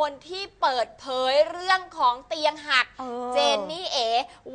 คนที่เปิดเผยเรื่องของเตียงหักเออ เจนนี่เอ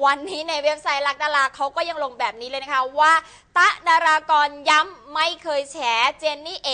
วันนี้ในเว็บไซต์รักดาราเขาก็ยังลงแบบนี้เลยนะคะว่า ตะดารากรย้ำไม่เคยแฉเจนนี่เอ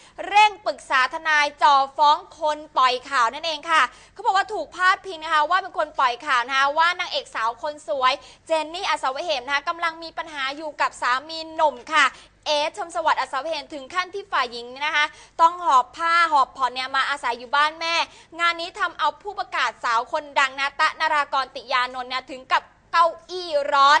เร่งปรึกษาทนายจ่อฟ้องคนปล่อยข่าวนั่นเองค่ะเขาบอกว่าถูกพาดพิงนะคะว่าเป็นคนปล่อยข่าวนะคะว่านางเอกสาวคนสวย เจนนี่อัศวเหมนะคะกำลังมีปัญหาอยู่กับสามีหนุ่มค่ะ เอสชมสวัสดิ์อัศวเหนถึงขั้นที่ฝ่ายหญิงเนี่ยนะคะ ต้องหอบผ้าหอบผ่อนเนี่ยมาอาศัยอยู่บ้านแม่ งานนี้ทำเอาผู้ประกาศสาวคนดังนะตะนารากรติยานนท์เนี่ยถึงกับ เก้าอี้ร้อน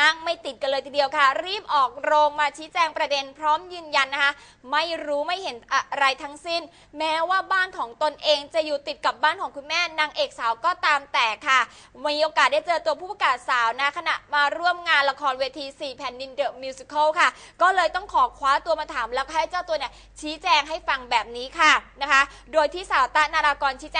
นั่งไม่ติดกันเลยทีเดียวค่ะ รีบออกโรงมาชี้แจงประเด็นพร้อมยืนยันนะคะ ไม่รู้ไม่เห็นอะไรทั้งสิ้น แม้ว่าบ้านของตนเองจะอยู่ติดกับบ้านของคุณแม่นางเอกสาวก็ตามแต่ค่ะมีโอกาสได้เจอตัวผู้ประกาศสาวนะขณะมาร่วมงานละครเวที 4 แผ่นดินเดอะมิวสิควลค่ะ ก็เลยต้องขอคว้าตัวมาถามแล้วให้เจ้าตัวเนี่ยชี้แจงให้ฟังแบบนี้ค่ะนะคะ โดยที่สาวตะนารากรชี้แจ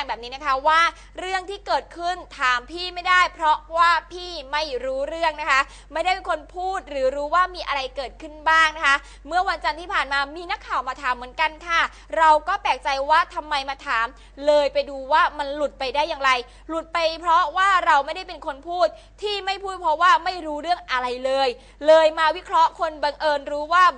งแบบนี้นะคะว่า เรื่องที่เกิดขึ้นถามพี่ไม่ได้ เพราะว่าพี่ไม่รู้เรื่องนะคะ ไม่ได้เป็นคนพูดหรือรู้ว่ามีอะไรเกิดขึ้นบ้างนะคะ เมื่อวันจันทร์ที่ผ่านมามีนักข่าวมาถามเหมือนกันค่ะ เราก็แปลกใจว่าทำไมมาถาม เลยไปดูว่ามันหลุดไปได้อย่างไร หลุดไปเพราะว่าเราไม่ได้เป็นคนพูดที่ไม่พูดเพราะว่าไม่รู้เรื่องอะไรเลย เลยมาวิเคราะห์คนบังเอิญรู้ว่า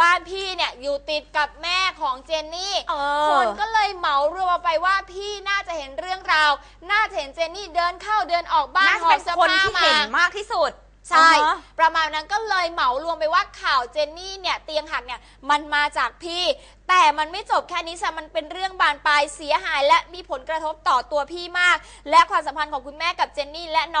บ้านพี่เนี่ยอยู่ติดกับแม่ของเจนนี่เอคอนก็เลยเหมารวมไปว่าพี่น่าจะเห็นเรื่องราว น่าจะเห็นเจนนี่เดินเข้าเดินออกบ้านน่าหจะอเป็บนเสื้อคนผ้าที่มาเห็นมากที่สุด ใช่ อ่าฮะ ประมาณนั้นก็เลยเหมารวมไปว่าข่าวเจนนี่เนี่ยเตียงหักเนี่ยมันมาจากพี่ แต่มันไม่จบแค่นี้ซะมันเป็นเรื่องบานปลายเสียหาย และมีผลกระทบต่อตัวพี่มาก และความสัมพันธ์ของคุณแม่กับเจนนี่และน้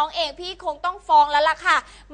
องเองพี่คงต้องฟ้องแล้วล่ะค่ะไม่ไม่ได้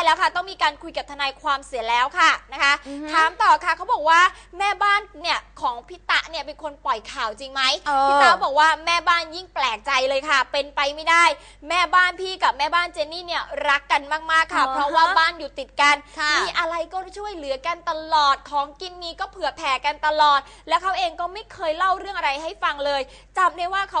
แล้วค่ะ ต้องมีการคุยกับทนายความเสียแล้วค่ะนะคะอือฮึถามต่อค่ะเขาบอกว่าแม่บ้านเนี่ยของพี่ตะเนี่ยเป็นคนปล่อยข่าวจริงไหมเออพี่ตะบอกว่าแม่บ้านยิ่งแปลกใจเลยค่ะ เป็นไปไม่ได้ แม่บ้านพี่กับแม่บ้านเจนนี่เนี่ยรักกันมากๆค่ะ อ๋อเพราะว่าบ้านอยู่ติดกัน ค่ะ มีอะไรก็ช่วยเหลือกันตลอดของกินมีก็เผื่อแผ่กันตลอด และเขาเองก็ไม่เคยเล่าเรื่องอะไรให้ฟังเลยจำได้ว่าเขา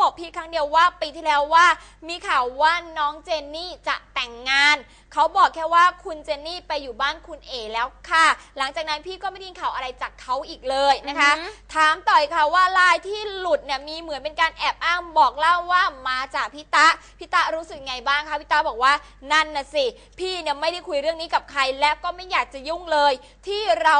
บอกพี่ครั้งเดียวว่าปีที่แล้วว่า มีข่าวว่าน้องเจนนี่จะแต่งงานเขาบอกแค่ว่าคุณเจนนี่ไปอยู่บ้านคุณเอแล้วค่ะ หลังจากนั้นพี่ก็ไม่ได้ยินข่าวอะไรจากเขาอีกเลยนะคะ อือหือ ถามต่อยค่ะว่าลายที่หลุดเนี่ยมีเหมือนเป็นการแอบอ้างบอกเล่าว่ามาจากพี่ตะพี่ตะรู้สึกไงบ้างคะพี่ตะบอกว่านั่นน่ะสิ พี่เนี่ยไม่ได้คุยเรื่องนี้กับใครและก็ไม่อยากจะยุ่งเลย ที่เรา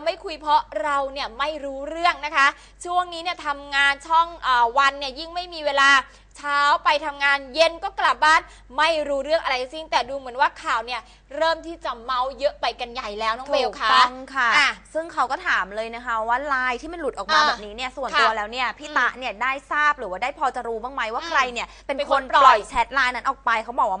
ไม่คุยเพราะเราเนี่ยไม่รู้เรื่องนะคะ ช่วงนี้เนี่ยทำงานช่องอาวันเนี่ยยิ่งไม่มีเวลา เช้าไปทำงานเย็นก็กลับบ้านไม่รู้เรื่องอะไรทั้งสิ้นแต่ดูเหมือนว่าข่าวเนี่ยเริ่มที่จะเมาเยอะไปกันใหญ่แล้วน้องเบลถูกคะต้องค่ะอะ ซึ่งเขาก็ถามเลยนะคะ ว่าไลน์ที่มันหลุดออกมาอะแบบนี้เนี่ยส่วนค่ะตัวแล้วเนี่ยพี่ตะเนี่ยได้ทราบหรือว่าได้พอจะรู้บ้างไหมว่าอืมใครเนี่ยเป็นเป็นคคนนปปล่ล่ออยยแชทไลน์นั้นออกไปเขาบอกว่า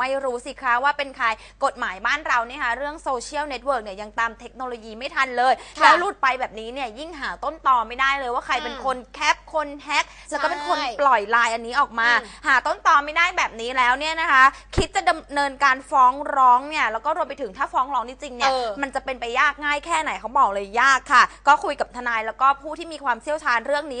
ไม่รู้สิคะว่าเป็นใครกฎหมายบ้านเราเนี่ยค่ะเรื่องโซเชียลเน็ตเวิร์กเนี่ยยังตามเทคโนโลยีไม่ทันเลยค่ะแล้วหลุดไปแบบนี้เนี่ยยิ่งหาต้นตอไม่ได้เลยว่าใครเป็นอืมคนแคปคนแฮกแล้วก็เป็นคนใช่ ปล่อยไลน์อันนี้ออกมาอืมหาต้นตอไม่ได้แบบนี้แล้วเนี่ยนะคะ คิดจะดำเนินการฟ้องร้องเนี่ยแล้วก็รวมไปถึงถ้าฟ้องร้องนี่จริงเนี่ย เออ มันจะเป็นไปยากง่ายแค่ไหนเขาบอกเลยยากค่ะ ก็คุยกับทนายแล้วก็ผู้ที่มีความเชี่ยวชาญเรื่องนี้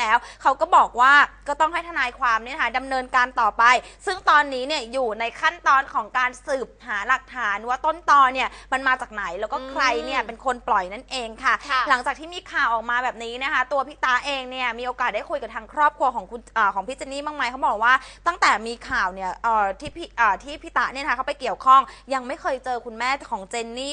แล้ว เขาก็บอกว่าก็ต้องให้ทนายความเนี่ยนะคะดำเนินการต่อไป ซึ่งตอนนี้เนี่ยอยู่ในขั้นตอนของการสืบหาหลักฐานว่าต้นตอเนี่ยมันมาจากไหนแล้วก็ใครเนี่ยเป็นคนปล่อยนั่นเองค่ะ ค่ะ หลังจากที่มีข่าวออกมาแบบนี้นะคะ ตัวพี่ตาเองเนี่ยมีโอกาสได้คุยกับทางครอบครัวของคุณอาของพี่เจนนี่บ้างไหมเขาบอกว่าตั้งแต่มีข่าวเนี่ยเอ่อที่พี่อ่าที่พี่ตาเนี่ยนะคะเขาไปเกี่ยวข้องยังไม่เคยเจอคุณแม่ของเจนนี่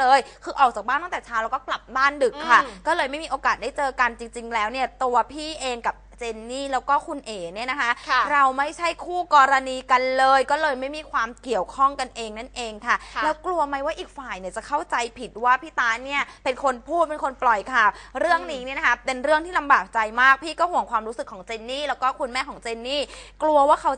เลย คือออกจากบ้านตั้งแต่เช้าแล้วก็กลับบ้านดึกค่ะอืมก็เลยไม่มีโอกาสได้เจอกันจริง ๆ แล้วเนี่ยตัวพี่เองกับ เจนนี่แล้วก็คุณเอ๋เนี่ยนะคะ ค่ะเราไม่ใช่คู่กรณีกันเลย ก็เลยไม่มีความเกี่ยวข้องกันเองนั่นเองค่ะ ค่ะ แล้วกลัวไหมว่าอีกฝ่ายเนี่ยจะเข้าใจผิดว่าพี่ตาเนี่ยเป็นคนพูดเป็นคนปล่อยข่าวเรื่องนี้เนี่ยนะคะเป็นเรื่องที่ลำบากใจมากพี่ก็ห่วงความรู้สึกของเจนนี่แล้วก็คุณแม่ของเจนนี่ กลัวว่าเขา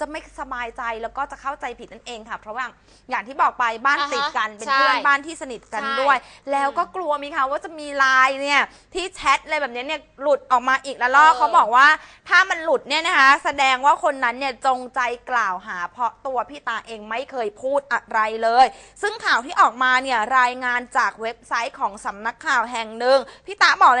จะไม่สบายใจแล้วก็จะเข้าใจผิดนั่นเองค่ะเพราะว่าอย่างที่บอกไปบ้านอ่าฮะติดกันเป็นใช่เพื่อนบ้านที่สนิทกันใช่ ด้วย แล้วก็กลัวมีค่ะว่าจะมีไลน์เนี่ยที่แชทอะไรแบบเนี้ยเนี่ยหลุดออกมาอีกแล้วลอกเออเขาบอกว่าถ้ามันหลุดเนี่ยนะคะ แสดงว่าคนนั้นเนี่ยจงใจกล่าวหา เพราะตัวพี่ตาเองไม่เคยพูดอะไรเลย ซึ่งข่าวที่ออกมาเนี่ยรายงานจากเว็บไซต์ของสำนักข่าวแห่งหนึ่งพี่ตาบอกเล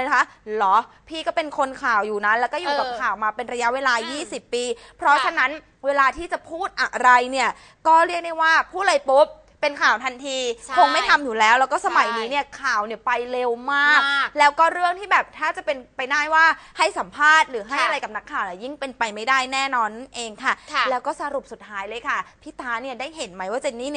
ยนะคะเหรอพี่ก็เป็นคนข่าวอยู่นะ แล้วก็อยู่กับเออข่าวมาเป็นระยะเวลาอืม20 ปี เพราะค่ะฉะนั้นเวลาที่จะพูดอะไรเนี่ยก็เรียกได้ว่าพูดอะไรปุ๊บไป เป็นข่าวทันที ใช่คงไม่ทำอยู่แล้ว แล้วก็สมัยใช่นี้เนี่ยข่าวเนี่ยไปเร็วมาก มากแล้วก็เรื่องที่แบบถ้าจะเป็นไปได้ว่าให้สัมภาษณ์หรือให้ค่ะอะไรกับนักข่าวเนี่ยยิ่งเป็นไปไม่ได้แน่นอนนั่นเองค่ะ ค่ะ แล้วก็สรุปสุดท้ายเลยค่ะพี่ตาเนี่ยได้เห็นไหมว่าเจนนี่เ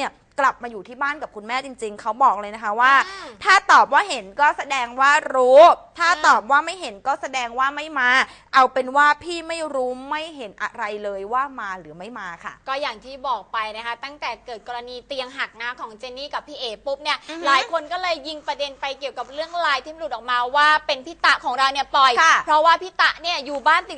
นี่ยกลับมาอยู่ที่บ้านกับคุณแม่จริง ๆ เขาบอกเลยนะคะว่า อืมถ้าตอบว่าเห็นก็แสดงว่ารู้ ถ้าอืม ตอบว่าไม่เห็นก็แสดงว่าไม่มา เอาเป็นว่าพี่ไม่รู้ไม่เห็นอะไรเลยว่ามาหรือไม่มาค่ะ ก็อย่างที่บอกไปนะคะ ตั้งแต่เกิดกรณีเตียงหักนะของเจนนี่กับพี่เอปุ๊บเนี่ยอือฮึหลายคนก็เลยยิงประเด็นไปเกี่ยวกับเรื่องไลน์ที่หลุดออกมาว่าเป็นพี่ตะของเราเนี่ยปล่อย ค่ะเพราะว่าพี่ตะเนี่ยอยู่บ้านติด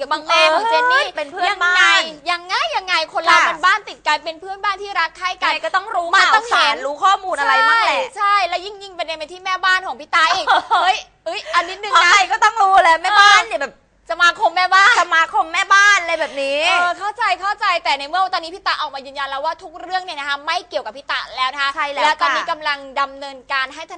กับคุณแม่ของเจนนี่เป็นเพื่อนยังไงบ้านยังไงยังไงคนเราค่ะเป็นบ้านติดกันเป็นเพื่อนบ้านที่รักใคร่ไงกันก็ต้องรู้มันข่าวต้องเห็นสารรู้ข้อมูลอะไรบ้างแหละใช่ใช่ แล้วยิ่งยิงประเด็นไปที่แม่บ้านของพี่ตาอีก เฮ้ยเอ้ยอันนิดนึงเพราะนะใครก็ต้องรู้แหละแม่บ้านเนี่ยแบบ จะมาคมแม่บ้านสมาคมแม่บ้านอะไรแบบนี้ เออเข้าใจเข้าใจแต่ในเมื่อตอนนี้พี่ตาออกมายืนยันแล้วว่าทุกเรื่องเนี่ยนะคะไม่เกี่ยวกับพี่ตาแล้วนะคะใช่แล้วแล้วตอนนี้ค่ะกำลังดำเนินการให้ท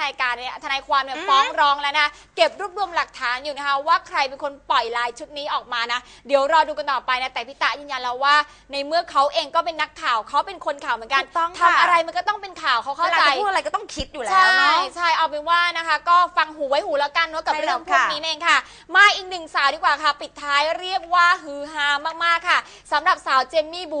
นายการเนี่ยทนายความเนี่ยอือฮึฟ้องร้องแล้วนะเก็บรวบรวมหลักฐานอยู่นะคะว่าใครเป็นคนปล่อยลายชุดนี้ออกมานะเดี๋ยวรอดูกันต่อไปนะแต่พี่ตายืนยันแล้วว่า ในเมื่อเขาเองก็เป็นนักข่าวเขาเป็นคนข่าวเหมือนกันถูกต้องค่ะทำอะไรมันก็ต้องเป็นข่าวเขาเข้าเวลาใจ จะพูดอะไรก็ต้องคิดอยู่แล้วใช่เนาะใช่ เอาเป็นว่านะคะ ก็ฟังหูไว้หูแล้วกันเนาะกับใช่เรื่องแล้วพวกค่ะ นี้เองค่ะ มาอีกหนึ่งสาวดีกว่าค่ะปิดท้ายเรียกว่าฮือฮามากๆค่ะสำหรับสาวเจมมี่บู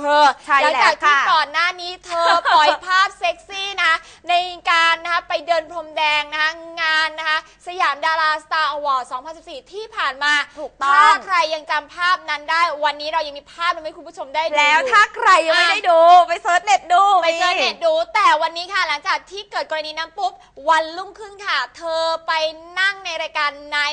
เฮอร์ใช่หลัจากแล้วค่ะที่ก่อนหน้านี้เธอปล่อยภาพเซ็กซี่นะ ในการนะคะไปเดินพรมแดงนะคะงานนะคะสยามดาราสตาร์อวอร์ด2014 ที่ผ่านมา ถูกต้องถ้าใครยังจำภาพนั้นได้ วันนี้เรายังมีภาพมาให้คุณผู้ชมได้ดูแล้วอยู่ ถ้าใครยังไม่ได้ดูไปเซิร์ชเน็ตดูไปเจอเน็ตดูแต่วันนี้ค่ะหลังจากที่เกิดกรณีนั้นปุ๊บ วันรุ่งขึ้นค่ะ เธอไปนั่งในรายการนาย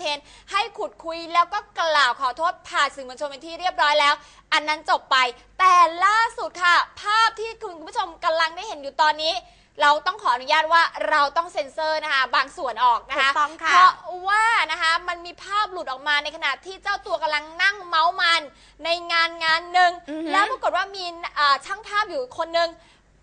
เทน ให้ขุดคุยแล้วก็กล่าวขอโทษผ่านสื่อมวลชนเป็นที่เรียบร้อยแล้ว อันนั้นจบไป แต่ล่าสุดค่ะ ภาพที่คุณผู้ชมกำลังได้เห็นอยู่ตอนนี้ เราต้องขออนุญาตว่าเราต้องเซ็นเซอร์นะคะ บางส่วนออกนะคะถูกต้องค่ะ เพราะว่านะคะมันมีภาพหลุดออกมาในขณะที่เจ้าตัวกำลังนั่งเมาส์มัน ในงานงานหนึ่งอือฮึ แล้วปรากฏว่ามีอ่าช่างภาพอยู่คนหนึ่ง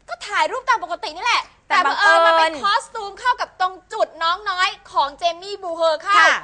ก็ถ่ายรูปตามปกตินี่แหละ แต่แต่บังเอิญบัมันงเอิญเป็นคอสตูมเข้ากับตรงจุดน้องน้อยของเจมี่บูเฮอร์เข้า ค่ะ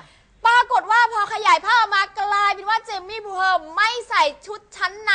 ปรากฏว่าพอขยายภาพออกมากลายเป็นว่าเจมี่บูเฮอร์ไม่ใส่ชุดชั้นใน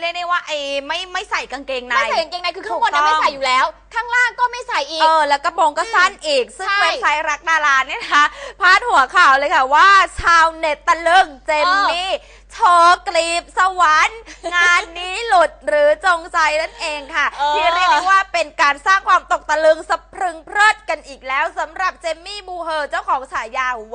เรียกได้ว่าไอ้ไม่ไม่ใส่กางเกงใน ไม่ใส่กางเกงในคือข้างบนถูกต้น่ะอง ไม่ใส่อยู่แล้ว ข้างล่างก็ไม่ใส่อีก เออ แล้วกระโปรงก็สั้นอีก ซึ่งใช่ เว็บไซต์รักดาราเนี่ยนะคะพาดหัวข่าวเลยค่ะว่าชาวเน็ตตะลึงเจมมี่โชว์กลีบสวรรค์ งานนี้หลุดหรือจงใจนั่นเองค่ะ เออ ที่เรียกได้ว่าเป็นการสร้างความตกตะลึงสะพรึงเพริดกันอีกแล้วสำหรับเจมมี่บูเฮอร์เจ้าของฉายาแ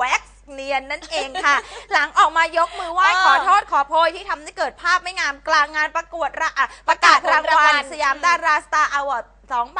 ว็กซ์ เนียนนั่นเองค่ะ หลังออกมายกมือไหว้เออขอโทษขอโพยที่ทำให้เกิดภาพไม่งามกลางงานประกวดระอะประกาศรางวัลสยามดาราสตาร์อวอร์ด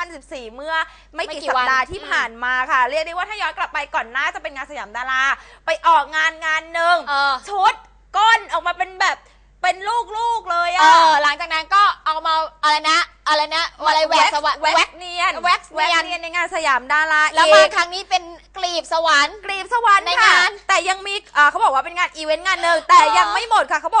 2014 เมื่อไม่ไม่กี่กี่สัปดาห์วันที่ผ่านมาค่ะ เรียกได้ว่าถ้าย้อนกลับไปก่อนหน้าจะเป็นงานสยามดารา ไปออกงานงานหนึ่งเออชุดก้นออกมาเป็นแบบเป็นลูกๆเลยเออะอหลังจากนั้นก็เอามาอะไรนะ อะไรนะอะไรแหวกสวรรค์แว็แหวกกเนียนแว็กเนียนเนียนในงานสยามดาราแล้วอีมากครั้งนี้เป็นกลีบสวรรค์กรีบสวรรค์ในค่ะงานแต่ยังมีอ่าเขาบอกว่าเป็นงานอีเวนต์งานหนึ่งแต่เออยังไม่หมดค่ะเขาบ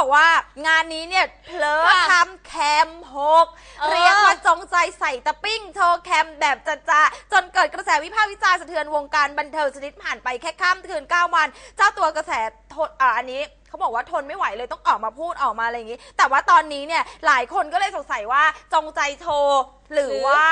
อกว่างานนี้เนี่ยเพลอค่ะทำแคมหกเออเรียกว่าจงใจใส่ตะปิ้งโชว์แคมแบบจะจะจนเกิดกระแสวิพากษ์วิจารณ์สะเทือนวงการบันเทิงชนิดผ่านไปแค่ข้ามคืน9วัน เจ้าตัวกระแสทนอ่าอันนี้ เขาบอกว่าทนไม่ไหวเลยต้องออกมาพูดออกมาอะไรอย่างนี้ แต่ว่าตอนนี้เนี่ยหลายคนก็เลยสงสัยว่าจงใจโชว์หรือว่า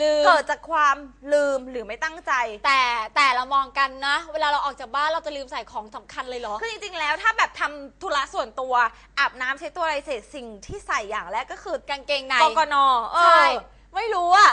ลืม เกิดจากความลืมหรือไม่ตั้งใจ แต่แต่เรามองกันนะ เวลาเราออกจากบ้านเราจะลืมใส่ของสำคัญเลยเหรอ คือจริงๆแล้วถ้าแบบทำธุระส่วนตัวอาบน้ำใช้ตัวอะไรเสร็จสิ่งที่ใส่อย่างแรกก็คือกางเกงในกกนเอใช่อไม่รู้อะ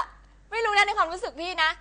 ไม่รู้นะในความรู้สึกพี่นะ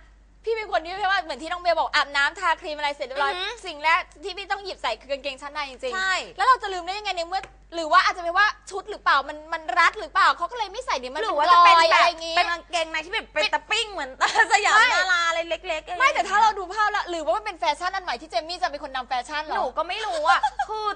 พี่เป็นคนที่พี่ว่าเหมือนที่น้องเบลบอกอาบน้ำทาครีมอะไรเสร็จเรียบร้อยอือหือสิ่งแรกที่พี่ต้องหยิบใส่คือกางเกงชั้นในจริงๆใช่ แล้วเราจะลืมได้ยังไงในเมื่อหรือว่าอาจจะเป็นว่าชุดหรือเปล่ามันมันรัดหรือเปล่าเขาก็เลยไม่ใส่เดี๋ยวมันหรืเป็อนว่าจะเป็นรอยแบอะไรบอย่างงี้ เป็นกางเกงในที่แบบเป็นตะปิ้งเหมือนสยามไม่ดาราอะไรเล็กๆเองไม่แต่ถ้าเราดูภาพแล้วหรือว่ามันเป็นแฟชั่นอันใหม่ที่เจมมี่จะเป็นคนนำแฟชั่นเหรหนูอ ก็ไม่รู้อะ คือ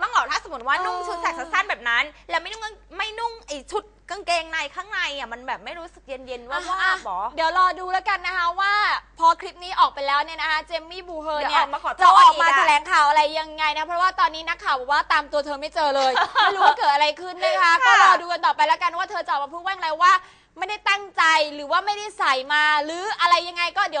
บ้างหรอถ้าสมมติว่าเออนุ่งชุดแสกสั้นๆแบบนั้น แล้วไม่นุ่งไม่นุ่งไอชุดกางเกงในข้างในอะมันแบบไม่รู้สึกเย็นๆว่าว่าอะบอ เดี๋ยวรอดูแล้วกันนะคะว่าพอคลิปนี้ออกไปแล้วเนี่ยนะคะเจมมี่บูเฮอร์เดี๋ยวเนี่อยอกมาขอโทษจะออกมาอีกอะ แถลงข่าวอะไรยังไงนะเพราะว่าตอนนี้นักข่าวบอกว่าตามตัวเธอไม่เจอเลย ไม่รู้ว่าเกิดอะไรขึ้นนะคะค่ะก็รอดูกันต่อไปแล้วกันว่าเธอจะออกมาพูดว่าอะไรว่า ไม่ได้ตั้งใจหรือว่าไม่ได้ใส่มาหรืออะไรยังไงก็เดี๋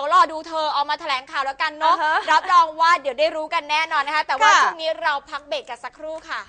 ยวรอดูเธอออกมาแถลงข่าวแล้วกันเนาะอ่าฮะรับรองว่าเดี๋ยวได้รู้กันแน่นอนนะคะ แต่ว่าค่ะ ช่วงนี้เราพักเบรกกันสักครู่ค่ะ